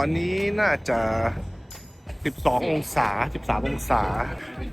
ตอนนี้น่าจะ 12 องศา 13 องศา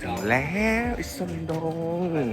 ถึงแล้วอิสนดง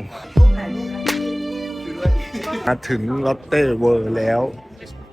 มาถึงลอตเต้เวิร์แล้ว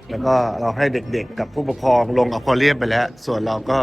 แล้วก็เราให้เด็กๆกับผู้ปกครองลงอควาเรียมไปแล้ว ส่วนเราก็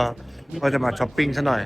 ก็จะมาช้อปปิ้งซะหน่อย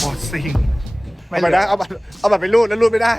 โอ้ซิงเอาไปนะเอาบัตรเอาบัตรไปรูดแล้วรูดไม่ได้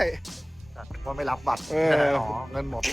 ว่าไม่รับบัตรเอออ๋ อเงินหมด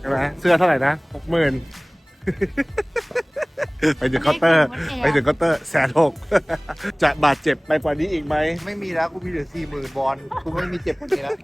ใช่ไหมเสื้อเท่าไหร่นะหกหมื่นไปถึงเคาน์เตอร์ ไปถึงเคาน์เตอร์แสนหกจะบาดเจ็บไปกว่านี้อีกไหม ไม่มีแล้วกูมีเหลือสี่หมื่นบอลกูไม่มีเจ็บกว่านี้แล้ว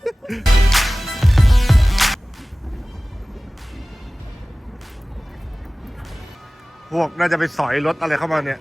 พวกน่าจะไปสอยรถอะไรเข้ามาเนี่ย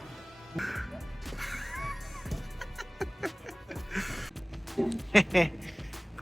กระ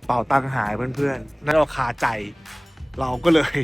เป๋าตังค์หายเพื่อนๆนั่นเราคาใจ เราก็เลย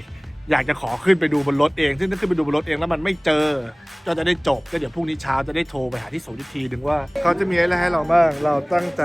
อยากจะขอขึ้นไปดูบนรถเอง ซึ่งถ้าขึ้นไปดูบนรถเองแล้วมันไม่เจอ ก็จะได้จบก็เดี๋ยวพรุ่งนี้เช้าจะได้โทรไปหาที่ศูนย์อีกทีหนึ่งว่า เขาจะมีอะไรให้เราบ้าง เราตั้งใจ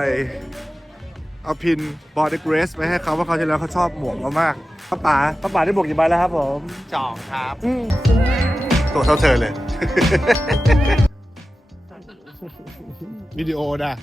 เอาพินบอร์ดเกรสไปให้เขาว่าเขาจะแล้วเขาชอบหมวกเรามากป้าป๋าป้าป๋าได้หมวกกี่ใบแล้วครับผมจองครับตัวเท่าเธอเลย วิดีโอนะ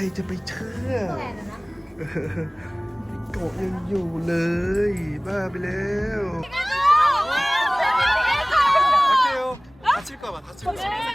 รจะไปเชื่อโกะยังอยู่เลย บ้าไปแล้ว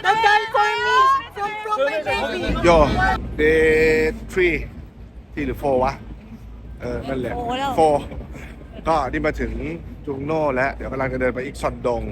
Don't die for me from from my baby โยเดทรีที่หรือโฟวะ เออ นั่นแหละโฟแล้วโฟก็นี่มาถึงจุงโน่แล้ว เดี๋ยวกำลังจะเดินไปอีกซอนดง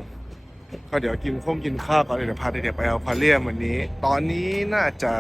ก็เดี๋ยวกินข้งกินข้าวก่อนเดี๋ยวพาเด็กๆไปเอาควาเรียมวันนี้ ตอนนี้น่าจะ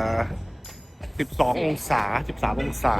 12 องศา 13 องศา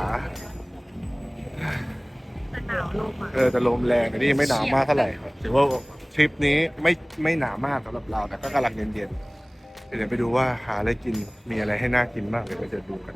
เออแต่ลมแรงอันนี้ยังไม่หนาวมากเท่าไหร่ถือว่าทริปนี้ไม่ไม่หนาวมากสำหรับเราแต่ก็กำลังเย็นๆเดี๋ยวไปดูว่าหาอะไรกินมีอะไรให้น่ากินบ้างเดี๋ยวไปเดินดูกัน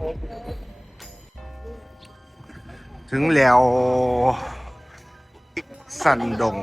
ถึงแล้วอีกซันดง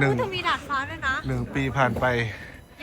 หนึ่งจะมีดาดฟ้าด้วยนะหนึ่งปีผ่านไป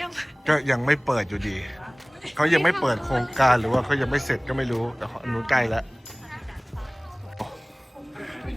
ยังก็ยังไม่เปิดอยู่ดี เขายังไม่เปิดโครงการหรือว่าเขายังไม่เสร็จก็ไม่รู้ แต่เขาอนุใกล้แล้ว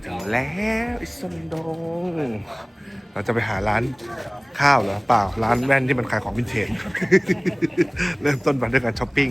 ถึงแล้วอิสันดงเราจะไปหาร้านข้าวเหรอเปล่าร้านแว่นที่มันขายของวินเทจ เริ่มต้นวันด้วยการช้อปปิ้ง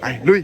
ไปลุย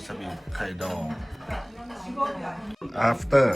าซาบิไข่ดอง after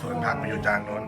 ส่วนผักไปอยู่จานโน้น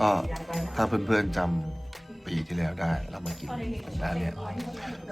ก็ถ้าเพื่อนๆจำปีที่แล้วได้ เรามากินร้านเนี้ย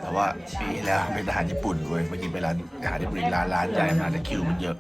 แต่ว่าปีที่แล้วเป็นอาหารญี่ปุ่นเว้ยมากินไปร้านอาหารญี่ปุ่นร้านร้านใหญ่มาแต่คิวมันเยอะ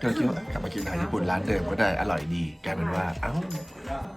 ก็เลยคิดว่ากลับมากินอาหารญี่ปุ่นร้านเดิมก็ได้อร่อยดีกลายเป็นว่าเอ้า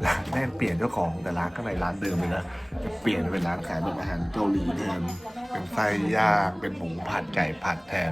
ร้านแม่งเปลี่ยนเจ้าของแต่ร้านข้างในร้านเดิมเลยนะเปลี่ยนเป็นร้านขายแบบอาหารเกาหลีแทน เป็นไส้ย่างเป็นหมูผัดไก่ผัดแทน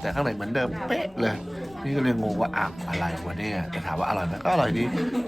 แต่ข้างในเหมือนเดิมเป๊ะเลย นี่ก็เลยงงว่าอะอะไรวะเนี่ยแต่ถามว่าอร่อยไหมก็อร่อยดี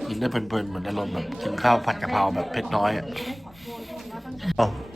กินได้เพลินๆเหมือนอารมณ์แบบกินข้าวผัดกะเพราแบบเผ็ดน้อยอะ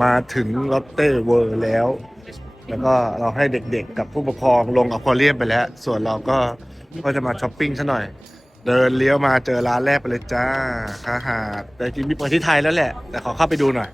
มาถึงลอตเต้เวิร์แล้ว แล้วก็เราให้เด็กๆกับผู้ปกครองลงอควาเรียมไปแล้ว ส่วนเราก็ก็จะมาช้อปปิ้งซะหน่อย เดินเลี้ยวมาเจอร้านแรกไปเลยจ้าอาหาแต่จริงมีเปิดที่ไทยแล้วแหละ แต่ขอเข้าไปดูหน่อย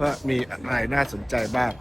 ว่ามีอะไรน่าสนใจบ้าง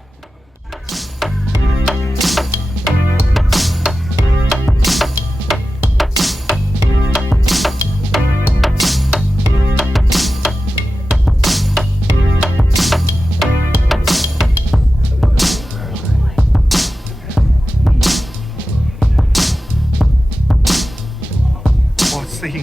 โอซิง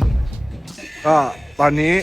ก็ตอนนี้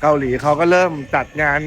เกาหลีเขาก็เริ่มจัดงาน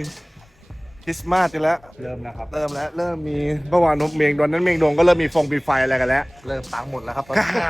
คริสต์มาสกันแล้ว เริ่มแล้วครับ เริ่มแล้ว เริ่มมีเมื่อวานนกเมียงดอนนั้นเมียงดงก็เริ่มมีฟงมีไฟอะไรกันแล้ว เริ่มตังค์หมดแล้วครับตอนไนี้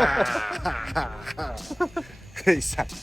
อ้สัตว์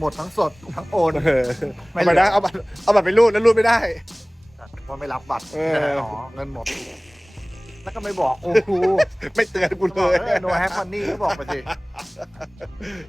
หมดทั้งสดทั้งโอน เออเอาไปนะเอาบัตรเอาบัตรไปรูดแล้วรูดไม่ได้ เพราะไม่รับบัตรเอออ๋อเงินหมด แล้วก็ไม่บอกโอ้ครูไม่เตือนกูบอกเลยเออ no have money ก็บอกไปสิ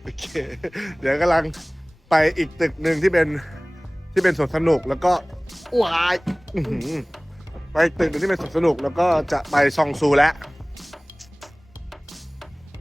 โอเค เดี๋ยวกำลังไปอีกตึกหนึ่งที่เป็นที่เป็นสวนสนุกแล้วก็ วายอื้อหือไปอีกตึกหนึ่งที่เป็นสวนสนุกแล้วก็จะไปซองซูแล้ว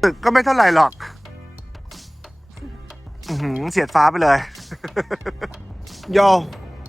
ตึกก็ไม่เท่าไหร่หรอกอื้อหือเสียดฟ้าไปเลย โย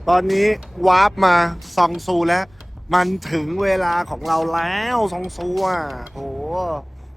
ตอนนี้วาร์ปมาซองซูแล้ว มันถึงเวลาของเราแล้วซองซูอะโห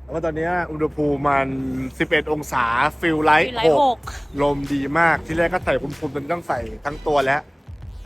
แล้วก็ตอนเนี้ยอุณหภูมิมัน 11 องศาฟิลไลมีท์ไลหท์กหก ลมดีมากที่แรกก็ใส่คุมๆจนต้องใส่ทั้งตัวแล้ว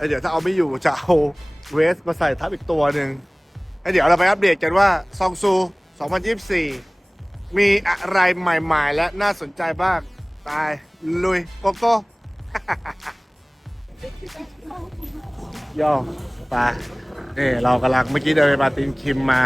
แล้วเดี๋ยวถ้าเอาไม่อยู่จะเอาเวสมาใส่ทับอีกตัวหนึ่งแล้วเดี๋ยวเราไปอัปเดตกันว่าซองซู 2024 มีอะไรใหม่ๆ และน่าสนใจบ้าง ตาย ลุย โกโก้ ย่อไปนี่เรากำลังเมื่อกี้เดินไปมาตินคิมมา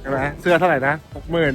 ใช่ไหมเสื้อเท่าไหร่นะหกหมื่น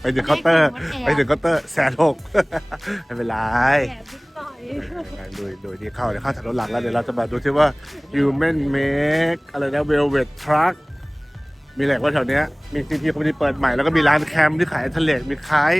ไปถึงเคาน์เตอร์ ไปถึงเคาน์เตอร์แสนหกไม่เป็นไร แอบ โดยโดยที่เข้าเดี๋ยวเข้าถนนหลักแล้วเดี๋ยวเราจะมาดูที่ว่า Human Make อะไรนะ Velvet Truck มีแหล่งว่าแถวเนี้ยมีซีพีคอมพานีเปิดใหม่แล้วก็มีร้านแคมป์ที่ขายทะเลมีขาย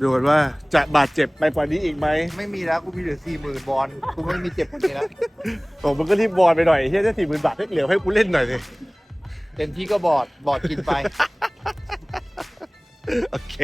ดูกันว่าจะบาดเจ็บไปกว่านี้อีกไหมไม่มีแล้วกูมีเหลือสี่หมื่นบอลกูไม่มีเจ็บกว่านี้แล้วโอ้มึงก็รีบบอลไปหน่อยเฮียจะสี่หมื่นบาทให้เหลือให้กูเล่นหน่อยสิเต็มที่ก็บอดบอดกินไป โอเค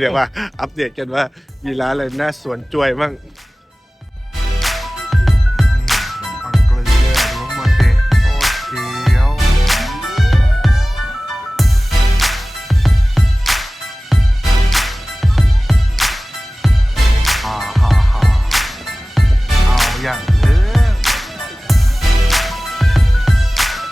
เดี๋ยวมาอัปเดตกันว่ามีร้านอะไรน่าสวนจวยมั่งปัง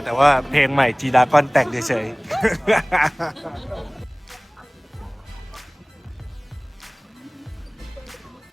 นเท่าไหร่นะแต่ว่าเพลงใหม่จีดาก้อนแต่งเฉยๆ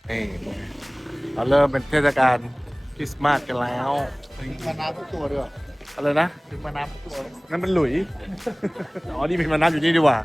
นี่เราเริ่มเป็นเทศกาลคริสต์มาสกันแล้วถึงมาน้ำทุกตัวด้วยอะไรนะถึงมาน้ำทุกตัวนั่นมันหลุย อ๋อ นี่เป็นมานับอยู่นี่ดีกว่า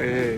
เออ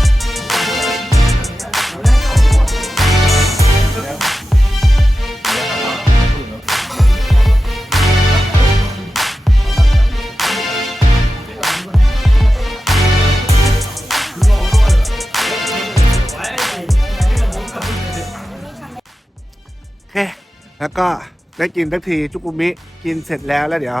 ได้กินทักทีจุกุมิ กินเสร็จแล้วแล้วเดี๋ยว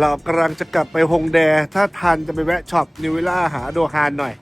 เรากำลังจะกลับไปฮงแด ถ้าทันจะไปแวะช็อปนิววิล่าหาโดฮานหน่อย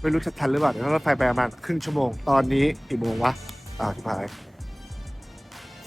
ไม่รู้จะทันหรือเปล่า เดี๋ยวรถไฟไปประมาณครึ่งชั่วโมง ตอนนี้กี่โมงวะอ้าวชิบหาย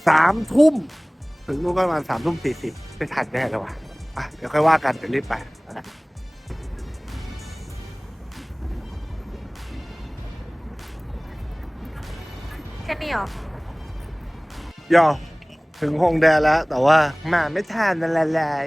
สามทุ่ม ถึงนู่นก็ประมาณสามทุ่มสี่สิบไม่ทันแน่เลยวะอะเดี๋ยวค่อยว่ากันเดี๋ยวรีบไปนะแค่นี้เหรอย่อ ถึงฮงแดแล้ว แต่ว่ามาไม่ทันละลาย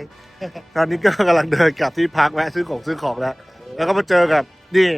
ตอนนี้ก็กำลังเดินกลับที่พักแวะซื้อของซื้อของแล้ว แล้วก็มาเจอกับนี่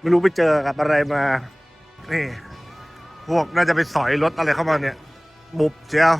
ไม่รู้ไปเจอกับอะไรมา นี่ พวกน่าจะไปสอยรถอะไรเข้ามาเนี่ย บุบเจ้า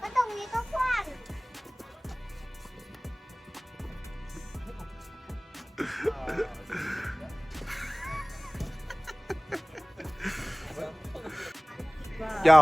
ก็ตรงนี้ก็กว้างเจ้า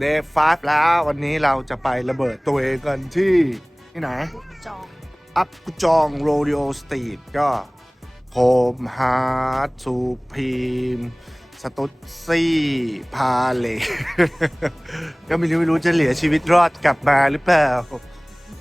เดย์ฟแล้ววันนี้เราจะไประเบิดตัวเองกันที่ที่ไหน จองอัพกุจองโรดิโอสตรีทก็โฮมฮาร์ดซูพีมสตุตซี่พาเลก็ไม่รู้ไม่รู้จะเหลือชีวิตรอดกลับมาหรือเปล่า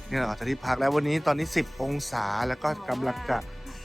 เนี่ยเราออกจากที่พักแล้ววันนี้ตอนนี้ 10 องศาแล้วก็กำลังจะ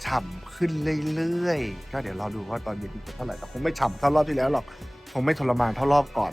ฉ่ำขึ้นเรื่อยๆ ก็เดี๋ยวรอดูว่าตอนเย็นจะเท่าไหร่แต่คงไม่ฉ่ำเท่ารอบที่แล้วหรอก คงไม่ทรมานเท่ารอบก่อน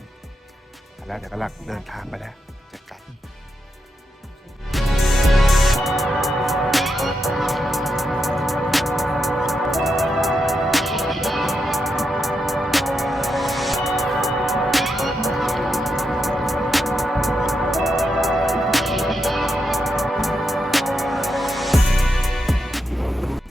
แล้วเดี๋ยวกำลังเดินทางไปแล้วเจอกัน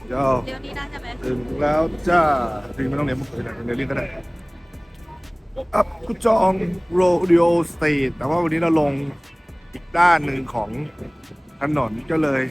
โยเดี๋ยวนี้น่าจะเป็นถึงแล้วจ้าถึงไม่ต้องเรียนมุกเลยนะเรียนเรียนก็ได้ อัพกุจองโรดิโอสตรีทแต่ว่าวันนี้เราลงอีกด้านหนึ่งของถนนก็เลย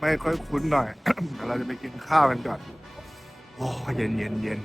ไม่ค่อยคุ้นหน่อยเดี๋ยวเราจะไปกินข้าวกันก่อน โอ้เย็นเย็นเย็น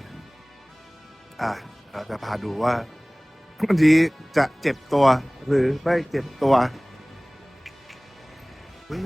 อะ เราจะพาดูว่าวันนี้จะเจ็บตัว หรือไม่เจ็บตัว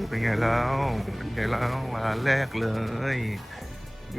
เป็นไงแล้วเป็นไงแล้วมาแรกเลย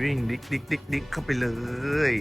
วิ่งดิกดิกดิกดิกเข้าไปเลย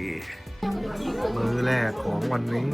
มือแรกของวันนี้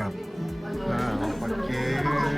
กับข้าวปักเก้อะไรอ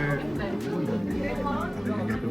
ย่างเงี้ยดู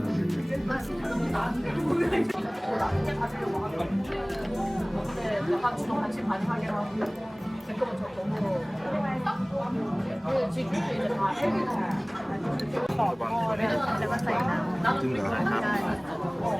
จริงเหรอครับ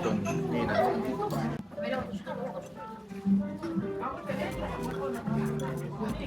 จน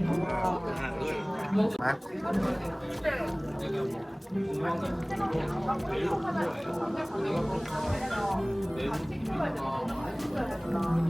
มาเ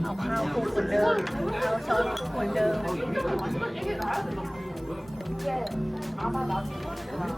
อาข้าวคลุกเหมือนเดิมเอาช้อนคลุกเหมือนเดิม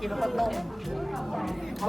กินข้าวต้มพ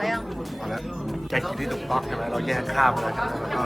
อยังเอาละแกกินที่ถูกต้องใช่ไหมเราแยกข้าวไปแล้วแล้วก็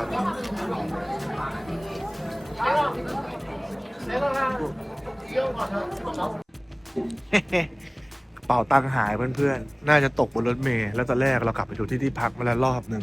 กระเป๋าตังค์หายเพื่อนๆ น่าจะตกบนรถเมล์แล้วตอนแรกเรากลับไปดูที่ที่พักมาแล้วรอบหนึ่ง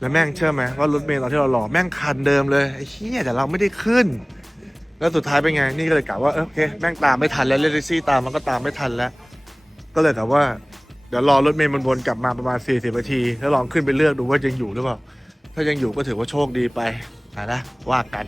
แล้วแม่งเชื่อไหมว่ารถเมล์ตอนที่เรารอแม่งคันเดิมเลยไอ้เหี้ยแต่เราไม่ได้ขึ้น แล้วสุดท้ายเป็นไง นี่ก็เลยกะว่าเออโอเคแม่งตามไม่ทันแล้วเรยกแท็กซี่ตามมันก็ตามไม่ทันแล้ว ก็เลยแต่ว่าเดี๋ยวรอรถเมล์มันวนกลับมาประมาณ 40นาที แล้วลองขึ้นไปเลือกดูว่ายังอยู่หรือเปล่า ถ้ายังอยู่ก็ถือว่าโชคดีไปนะว่ากัน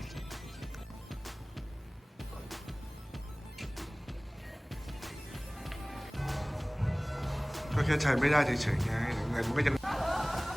แค่ใช้ไม่ได้เฉยๆไงเงินไม่ยัง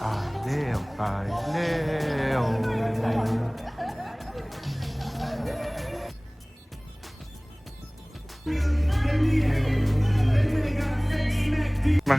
ตายแล้วตายแล้วมา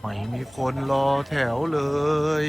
ไม่มีคนรอแถวเลย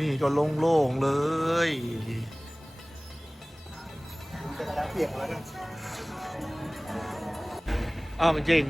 นี่ก็โล่งๆเลยอ้าวมันจริง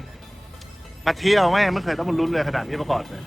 มาเที่ยวแม่ไม่เคยต้องมาลุ้นเลยขนาดนี้มาก่อนเลย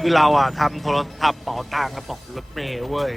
คือเราอะทำโทรทัศน์เป๋าตังกระป๋องรถเมล์เว้ย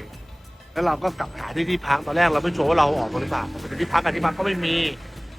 แล้วเราก็กลับหาที่ที่พักตอนแรกเราไม่ชัวร์ว่าเราออกบริษัทแต่ที่พักกับที่พักก็ไม่มี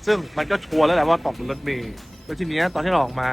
ซึ่งมันก็ชัวร์แล้วแหละว่าตกบนรถเมล์แล้วทีเนี้ยตอนที่เราออกมา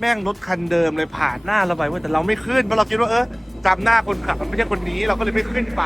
แม่งรถคันเดิมเลยผ่านหน้าเราไปเว้ยแต่เราไม่ขึ้นเพราะเราคิดว่าเออจำหน้าคนขับมันไม่ใช่คนนี้เราก็เลยไม่ขึ้นไป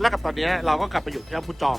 แล้วกับตอนนี้เราก็กลับไปอยู่ที่อัมพูจอง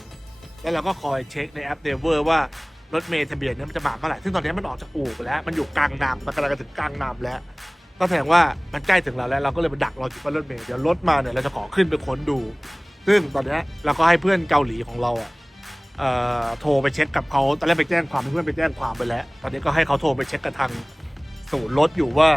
แล้วเราก็คอยเช็คในแอปเดเวอร์ว่ารถเมล์ทะเบียนนี่ยมันจะมาเมื่อไหร่ซึ่งตอนนี้มันออกจากอู่ไปแล้ว มันอยู่กลางน้ำมันกำลังจะถึงกลางน้ำแล้ว ก็แสดงว่ามันใกล้ถึงเราแล้ว เราก็เลยมาดักรออยู่บนรถเมล์เดี๋ยวรถมาเนี่ยเราจะขอขึ้นไปค้นดู ซึ่งตอนนี้เราก็ให้เพื่อนเกาหลีของเราอะเอ่อโทรไปเช็คกับเขาตอนแรกไปแจ้งความเพื่อนไปแจ้งความไปแล้ว ตอนนี้ก็ให้เขาโทรไปเช็คกับทาง ศูนย์รถอยู่ว่า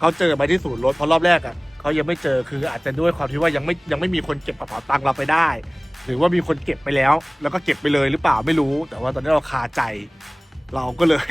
เขาเจอไหมที่ศูนย์รถเพราะรอบแรกอะเขายังไม่เจอคืออาจจะด้วยความที่ว่ายังไม่ยังไม่มีคนเก็บกระเป๋าตังค์เราไปได้ หรือว่ามีคนเก็บไปแล้ว แล้วก็เก็บไปเลยหรือเปล่าไม่รู้ แต่ว่าตอนนี้เราคาใจ เราก็เลย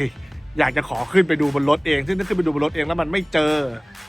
อยากจะขอขึ้นไปดูบนรถเอง ซึ่งถ้าขึ้นไปดูบนรถเองแล้วมันไม่เจอ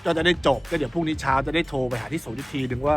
ก็จะได้จบก็เดี๋ยวพรุ่งนี้เช้าจะได้โทรไปหาที่ศูนย์อีกทีหนึ่งว่า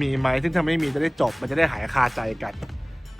มีไหมซึ่งถ้าไม่มีจะได้จบ มันจะได้หายคาใจกัน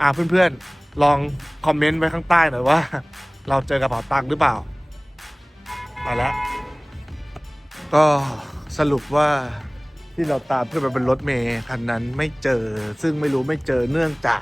อ่าเพื่อนๆลองคอมเมนต์ไว้ข้างใต้หน่อยว่า เราเจอกระเป๋าตังค์หรือเปล่า มาแล้ว ก็สรุปว่าที่เราตามเพื่อนไปบนรถเมย์คันนั้นไม่เจอ ซึ่งไม่รู้ไม่เจอเนื่องจาก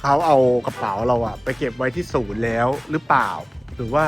เขาเอากระเป๋าเราอะไปเก็บไว้ที่ศูนย์แล้วหรือเปล่า หรือว่า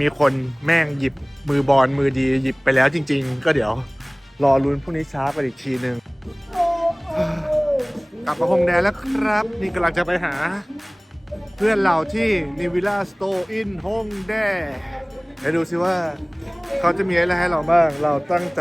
มีคนแม่งหยิบมือบอลมือดีหยิบไปแล้วจริง ๆ ก็เดี๋ยวรอลุ้นพรุ่งนี้เช้าไปอีกทีหนึ่งกลับมาฮงแดนแล้วครับ นี่กำลังจะไปหา เพื่อนเราที่นิวิล่าสโตอินฮงแด ดี๋ยวดูสิว่าเขาจะมีอะไรให้เราบ้าง เราตั้งใจ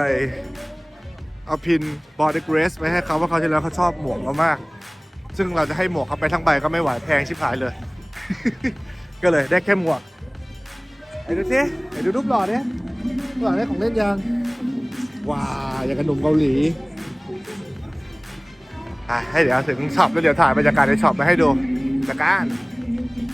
เอาพินบอดเกรสไปให้เขาว่าเขาที่แล้วเขาชอบหมวกเรามาก ซึ่งเราจะให้หมวกเขาไปทั้งใบก็ไม่ไหวแพงชิบหายเลย ก็เลยได้แค่หมวกไอ้ดูสิไอ้ดูรูปหล่อเนี่ยหล่อได้ของเล่นยังว้าอย่างกับหนุ่มเกาหลีอะให้เดี๋ยวถึงช็อปแล้วเดี๋ยวถ่ายบรรยากาศในช็อปมาให้ดูจากการ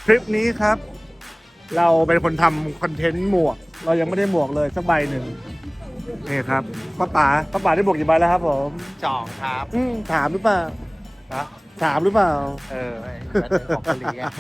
คลิปนี้ครับ เราเป็นคนทำคอนเทนต์หมวก เรายังไม่ได้หมวกเลยสักใบหนึ่งนี่ครับป้าป๋าป้าป๋าได้หมวกกี่ใบแล้วครับผมจองครับอืมถามหรือเปล่านะถามหรือเปล่า เออไอ้แบบเป็นของเกาหลีอะ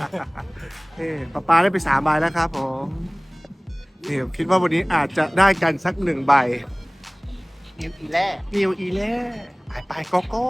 นี่ป้าป๋าได้ไปสามใบแล้วครับผมนี่คิดว่าวันนี้อาจจะได้กันสักหนึ่งใบนิวอีแล่นิวอีเล่ไปไปโกโก้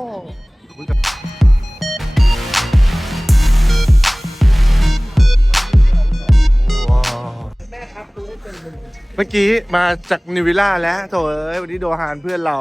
มื่อกี้มาจากนิวิล่าแล้วโถเอ้ยวันนี้โดฮานเพื่อนเรา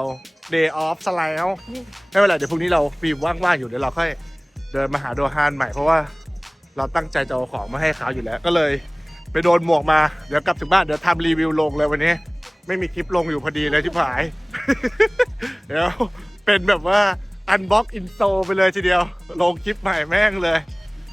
Day off สไลด์ไม่เป็นไรเดี๋ยวพรุ่งนี้เราฟิล์มว่างๆอยู่เดี๋ยวเราค่อยเดินมาหาโดฮานใหม่เพราะว่าเราตั้งใจจะเอาของมาให้เขาอยู่แล้วก็เลย ไปโดนหมวกมาเดี๋ยวกลับถึงบ้านเดี๋ยวทำรีวิวลงเลยวันนี้ ไม่มีคลิปลงอยู่พอดีเลยที่ผาย เดี๋ยวเป็นแบบว่าอันบ็อกอินโซไปเลยทีเดียว ลงคลิปใหม่แม่งเลย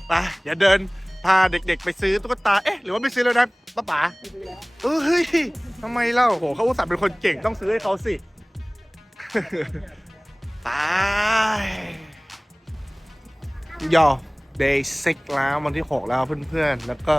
ไปเดี๋ยวเดินพาเด็กๆ ไปซื้อตุ๊กตาเอ๊ะหรือว่าไม่ซื้อแล้วนะ ป้าป๋าเออเฮ้ยทำไมเล่าโหเขาอุตส่าห์เป็นคนเก่งต้องซื้อให้เขาสิ ตายยอ day six แล้ววันที่6แล้วเพื่อนๆ แล้วก็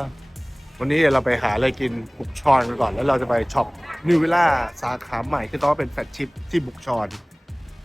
วันนี้เดี๋ยวเราไปหาอะไรกินบุกชอนกันก่อน แล้วเราจะไปช็อปนิววิล่าสาขาใหม่ที่ต้องเป็นแฟลกชิพที่บุกชอน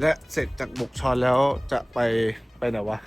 และเสร็จจากบุกชอนแล้วจะไปไปไหนวะ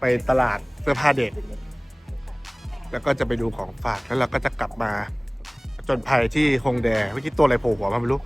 ไปตลาดเสื้อผ้าเด็ก แล้วก็จะไปดูของฝากแล้วเราก็จะกลับมาจนภัยที่ฮงแดเมื่อกี้ตัวอะไรโผล่หัวมาไม่รู้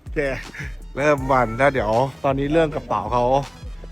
โอเคเริ่มวันแล้วเดี๋ยว ตอนนี้เรื่องกระเป๋าเขา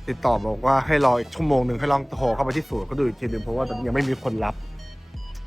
ติดต่อบอกว่าให้รออีกชั่วโมงหนึ่งให้ลองโทรเข้าไปที่ศูนย์ก็ดูอีกทีหนึ่งเพราะว่าตอนนี้ยังไม่มีคนรับ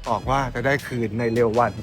บอกว่าจะได้คืนในเร็ววัน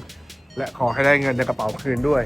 และขอให้ได้เงินในกระเป๋าคืนด้วย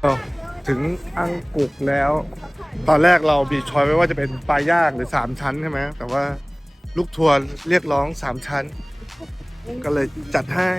เอ ถึงอังกุกแล้ว ตอนแรกเราบีชอยไว้ว่าจะเป็นปลาย่างหรือสามชั้นใช่ไหมแต่ว่าลูกทัวร์เรียกร้องสามชั้น ก็เลยจัดให้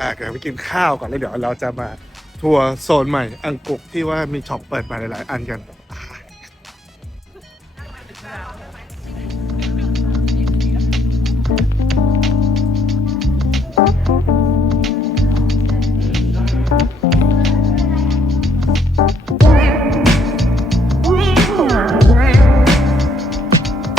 อะเดี๋ยวไปกินข้าวก่อนแล้วเดี๋ยวเราจะมาทัวร์โซนใหม่อังกุกที่ว่ามีช็อปเปิดมาหลายๆ อันกัน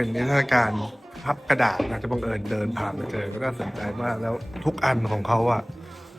เป็นนิทรรศการพับกระดาษนะจะบังเอิญเดินผ่านมาเจอก็น่าสนใจมากแล้วทุกอันของเขาอะ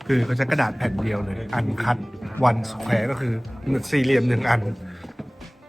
คือเขาใช้กระดาษแผ่นเดียวเลย อันคัดวันสแควร์ก็คือหนึ่งสี่เหลี่ยมหนึ่งอัน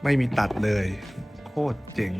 ไม่มีตัดเลย โคตรเจ๋ง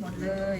หมดเลย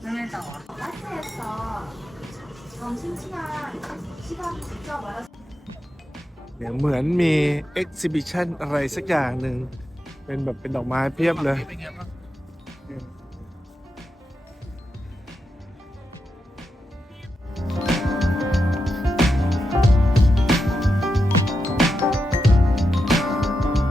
แล้วไงต่อเดี๋ยวเหมือนมีเอ็กซิบิชันอะไรสักอย่างหนึ่ง เป็นแบบเป็นดอกไม้เพียบเลย เ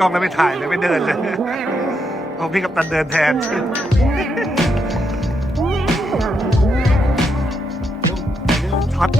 กล้องแล้วไม่ถ่ายเลยไม่เดินเลยเอาพี่กับตันเดินแทนช็อต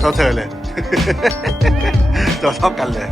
เท่าเธอเลย ตัวเท่ากันเลย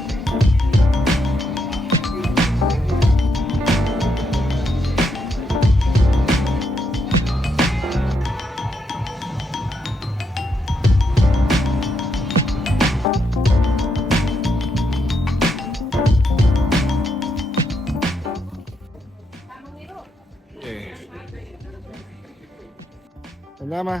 เห็นหน้ามา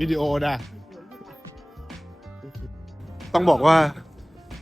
วิดีโอนะต้องบอกว่า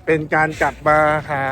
เป็นการกลับมาหา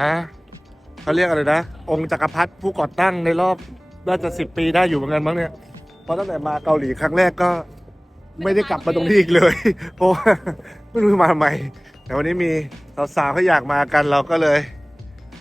เขาเรียกอะไรนะ องค์จักรพรรดิผู้ก่อตั้งในรอบน่าจะสิบปีได้อยู่เหมือนกันมั้งเนี่ย เพราะตั้งแต่มาเกาหลีครั้งแรกก็ไม่ได้กลับมาตรงนี้อีกเลย เพราะว่าไม่รู้มาทำไมแต่วันนี้มีสาวๆเขาอยากมากันเราก็เลย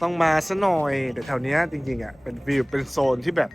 ต้องมาซะหน่อยแต่แถวเนี้ยจริงๆอะเป็นวิวเป็นโซนที่แบบ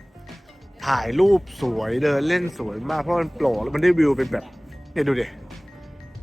ถ่ายรูปสวยเดินเล่นสวยมากเพราะมันโปร่งแล้วมันได้วิวเป็นแบบเนี่ยดูดิ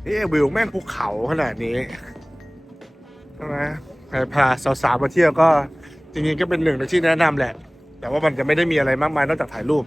นี่วิวแม่งภูเขาขนาดนี้ใช่ไหมใครพาสาวๆมาเที่ยวก็จริงๆก็เป็นหนึ่งในที่แนะนำแหละ แต่ว่ามันจะไม่ได้มีอะไรมากมายนอกจากถ่ายรูป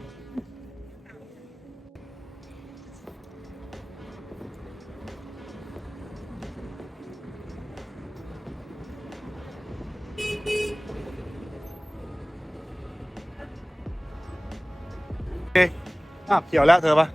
อ๊ะอ้าวเขียวแล้วเธอปะ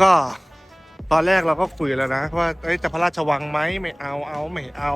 ก็ตอนแรกเราก็คุยแล้วนะว่าเอ้ยจะพระราชวังไหมไม่เอาเอาไม่เอา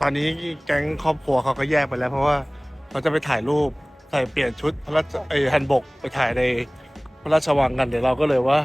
ตอนนี้แก๊งครอบครัวเขาก็แยกไปแล้วเพราะว่าเราจะไปถ่ายรูปใส่เปลี่ยนชุดพระราชไอฮันบกไปถ่ายในพระราชวังกันเดี๋ยวเราก็เลยว่า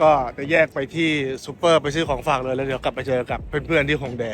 ก็จะแยกไปที่ซูเปอร์ไปซื้อของฝากเลยแล้วเดี๋ยวกลับไปเจอกับเพื่อนๆที่ฮงแด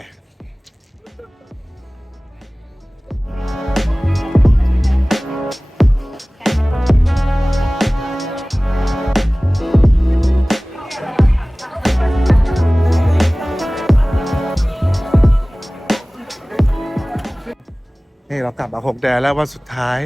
เรากลับมาหกแดนแล้ววันสุดท้าย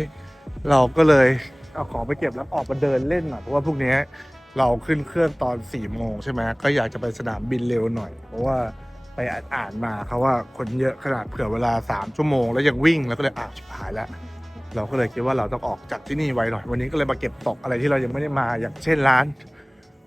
เราก็เลยเอาของไปเก็บแล้วออกมาเดินเล่นหน่อยเพราะว่าพรุ่งนี้เราขึ้นเครื่องตอน4ี่โมงใช่ไหมก็อยากจะไปสนามบินเร็วหน่อย เพราะว่าไปอ่านมาเขาว่าคนเยอะขนาดเผื่อเวลา 3 ชั่วโมง แล้วยังวิ่งแล้วก็เลยอ้าวชิบหายแล้วเราก็เลยคิดว่าเราต้องออกจากที่นี่ไวหน่อย วันนี้ก็เลยมาเก็บตกอะไรที่เรายังไม่ได้มาอย่างเช่นร้าน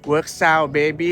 Work Sound Baby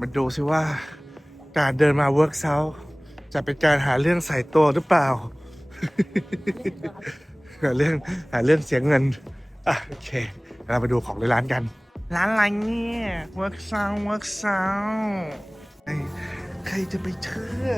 มาดูซิว่าการเดินมา Work Sound จะเป็นการหาเรื่องใส่ตัวหรือเปล่า หาเรื่องหาเรื่องเสียเงินอะโอเคเราไปดูของในร้านกัน ร้านอะไรเนี่ย work sound work sound ใครใครจะไปเชื่อ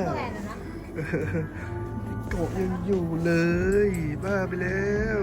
โกะยังอยู่เลย บ้าไปแล้ว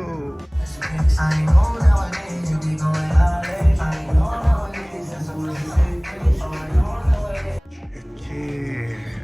โอเค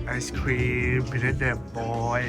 ไอศครีมพีเดอร์บอย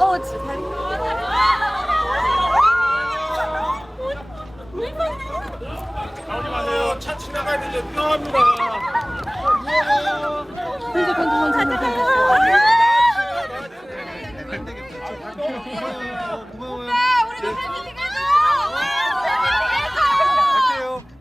어, 진짜 잘.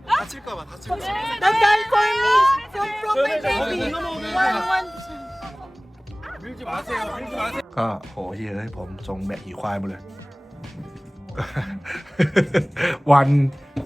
다칠까봐 다칠까봐. That's all for me. From my baby. One, one. ก็โหเฮ้ยผมทรงแบะหีควายหมดเลย วัน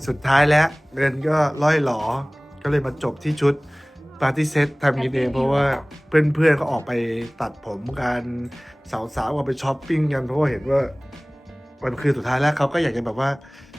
สุดท้ายแล้วเงินก็ล่อยหลอ ก็เลยมาจบที่ชุดปาร์ตี้เซตทำกินเองเพราะว่าเพื่อนๆเขาออกไปตัดผมกันสาวๆก็ไปช้อปปิ้งกันเพราะว่าเห็นว่าวันคืนสุดท้ายแล้วเขาก็อยากจะแบบว่า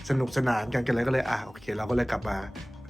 สนุกสนานกันกันเลยก็เลยอะโอเค เราก็เลยกลับมา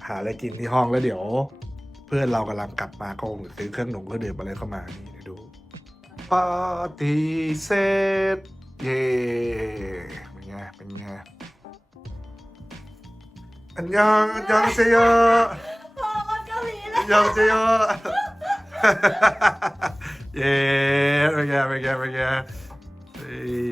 หาอะไรกินที่ห้องแล้วเดี๋ยว เพื่อนเรากำลังกลับมาก็คงซื้อเครื่องหนงเครื่องดื่มอะไรเข้ามานี่เดี๋ยวดู ปาฏิเสธเย่เป็นไง เป็นไง อันยังอันยังเซโยพอมันเกาหลีอัแล้วนยังเซโยเย่เป็นไงเป็นไงเป็นไงเอ้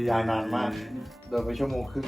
ยาวนานมาก เดินไปชั่วโมงครึ่ง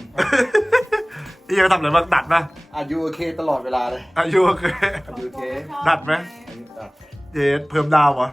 นี่ยังทำอะไรบ้างดัดปะอายุโอเคตลอดเวลาเลย อายุโอเคอายุโอเคดัดไหมอายุดัดเย็ดเพิ่มดาวเหรอ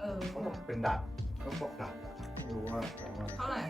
เออเขาบอกเป็นดัด เขาบอกดัดไม่รู้ว่าแต่ว่าเท่าไหร่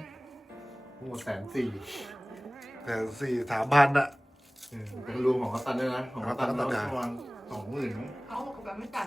ทั้งหมดแสนสี่แต่สี่สามพันอะ เออเป็นรวมของกัปตันด้วยนะของกัปตันของกัปตันเราประมาณสองหมื่นมั้งเขาบอกกับแบบไม่ตัด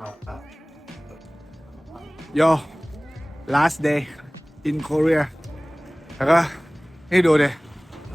ครับครับโย last day in Korea แล้วก็นี่ดูดิ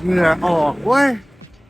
เหงื่อออกเว้ย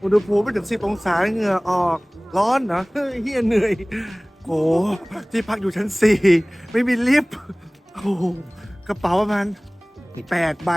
อุณหภูมิไม่ถึงสิบองศาเหงื่อออก ร้อนเหรอเฮ้ยเฮียเหนื่อย โอ้ที่พักอยู่ชั้นสี่ไม่มีลิฟต์ โอ้โหกระเป๋าประมาณแปดใบ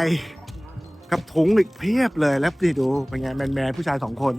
กับถุงอีกเพียบเลยแล้วนี่ดูเป็นไงแมนแมนๆผู้ชายสองคน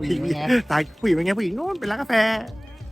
ผู้หญิงเป็นไง ตายผู้หญิงเป็นไงผู้หญิงโน่นไปร้านกาแฟ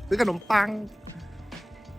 ซื้อขนมปัง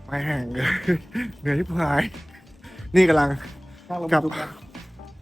แม่งเหนื่อยที่พาย นี่กำลังกับ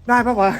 ได้ปะวะ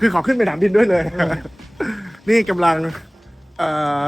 คือขอขึ้นไปสนามบินด้วยเลย นี่กำลัง เอ่อ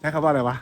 ใช้คำว่าอะไรวะ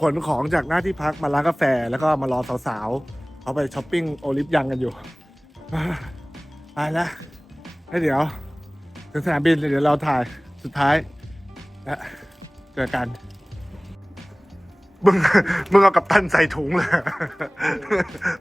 ขนของจากหน้าที่พักมาร้านกาแฟ แล้วก็มารอสาวๆ เขาไปช้อปปิ้งโอลิฟยังกันอยู่ไปแล้วแล้เดี๋ยวถึงสนามบินเดี๋ยวเราถ่ายสุดท้ายและเจอกัน มึงมึงเอากับตันใส่ถุงเลย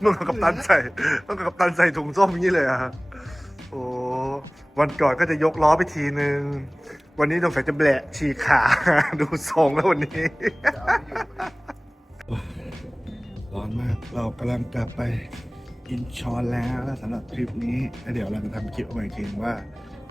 มึงเอากับตันใส่มึงเอากับตันใส่ถุงส้มอย่างนี้เลยอะโอ้วันก่อนก็จะยกล้อไปทีนึง วันนี้ต้องใส่จะแบะฉีกขา ดูทรงแล้ววันนี้ ร้อนมาก เรากำลังกลับไปอินชอนแล้วสำหรับทริปนี้แล้วเดี๋ยวเราจะทำคลิปออกมาอีกทีว่า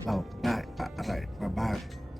เราได้อะไรมาบ้าง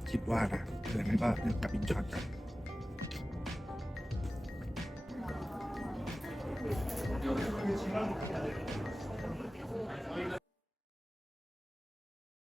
คิดว่านะเดี๋ยวนี้ก็เดี๋ยวกลับกินชอนกัน